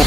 We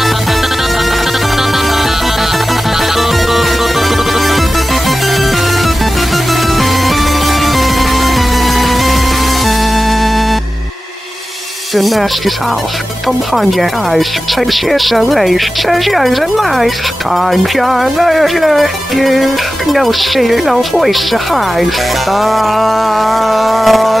The master's house. Come on, your eyes. Take shit away. Says yours and lies. I'm John Lerner. You no see, no voice to hide. Ah,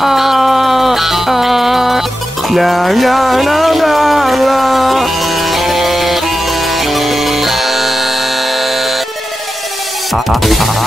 ah, ah. La, la, la, la,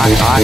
la.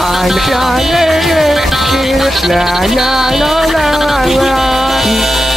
I'm John Lerner. Kiss la, la, la, la, la.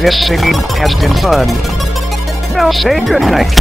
This singing has been fun. Now say goodnight.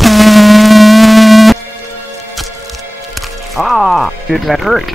Ah, did that hurt?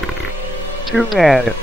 Too bad.